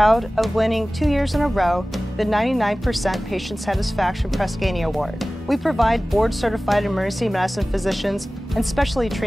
proud of winning two years in a row the 99% Patient Satisfaction Press Ganey Award. We provide board certified emergency medicine physicians and specially trained